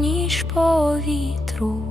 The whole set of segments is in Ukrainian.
ніж по вітру,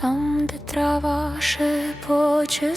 там, де трава шепоче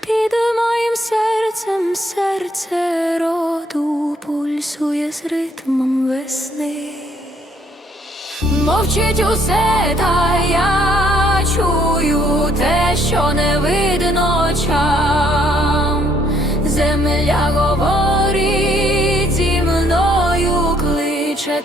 під моїм серцем серце роду пульсує з ритмом весни. Мовчить усе, та я чую те, що не видно часу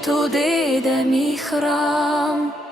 туди, де мій храм.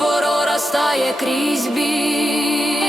проростає крізь біль.